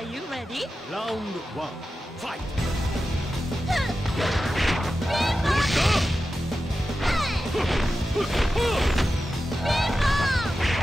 Are you ready? Round one, fight!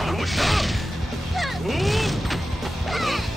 どう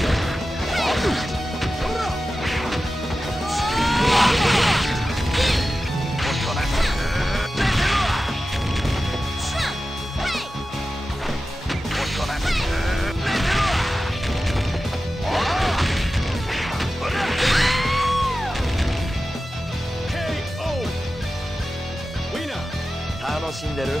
る。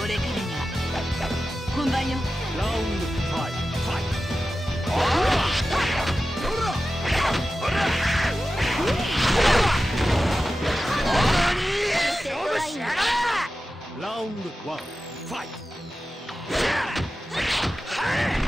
これからが本番よ。Round five, fight! ラウンドワン、ファイト行くぜ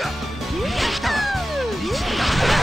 った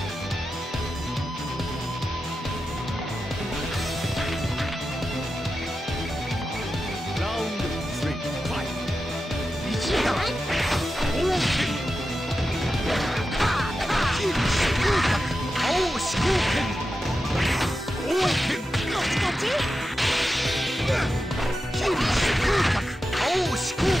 思考ン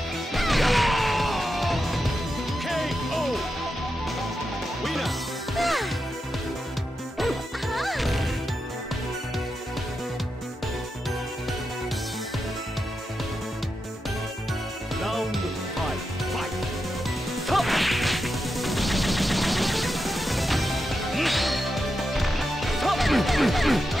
Mm-hmm.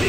こ